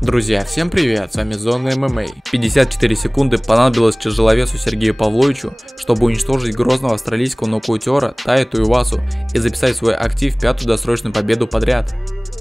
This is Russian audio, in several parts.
Друзья, всем привет, с вами Зона ММА. 54 секунды понадобилось тяжеловесу Сергею Павловичу, чтобы уничтожить грозного австралийского нокаутера Тая Туивасу и записать свой актив в пятую досрочную победу подряд.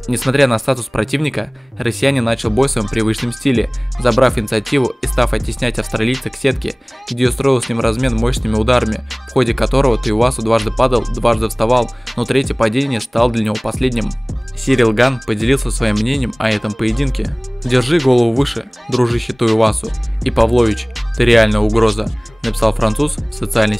Несмотря на статус противника, россиянин начал бой в своем привычном стиле, забрав инициативу и став оттеснять австралийца к сетке, где устроил с ним размен мощными ударами, в ходе которого Туивасу дважды падал, дважды вставал, но третье падение стало для него последним. Сирил Ган поделился своим мнением о этом поединке. «Держи голову выше, дружище Туивасу. И Павлович, ты реальная угроза», написал француз в социальной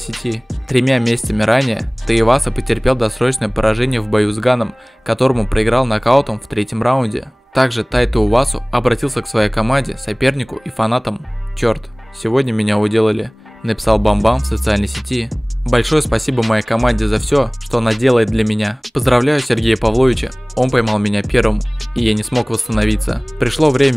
сети. Тремя месяцами ранее Туиваса потерпел досрочное поражение в бою с Ганом, которому проиграл нокаутом в третьем раунде. Также Тай Туивасу обратился к своей команде, сопернику и фанатам. «Черт, сегодня меня уделали», написал Бамбам в социальной сети. Большое спасибо моей команде за все, что она делает для меня. Поздравляю Сергея Павловича, он поймал меня первым, и я не смог восстановиться. Пришло время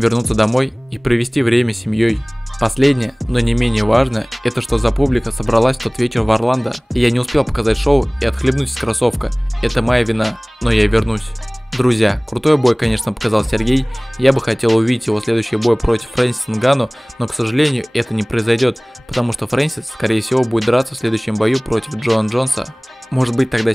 вернуться домой и провести время с семьей. Последнее, но не менее важное, это что за публика собралась в тот вечер в Орландо, и я не успел показать шоу и отхлебнуть из кроссовка. Это моя вина, но я вернусь. Друзья, крутой бой, конечно, показал Сергей. Я бы хотел увидеть его следующий бой против Фрэнсиса Нгану, но, к сожалению, это не произойдет, потому что Фрэнсис, скорее всего, будет драться в следующем бою против Джоан Джонса. Может быть, тогда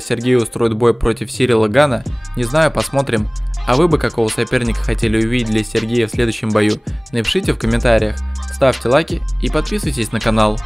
Сергей устроит бой против Сирила Гана? Не знаю, посмотрим. А вы бы какого соперника хотели увидеть для Сергея в следующем бою? Напишите в комментариях, ставьте лайки и подписывайтесь на канал.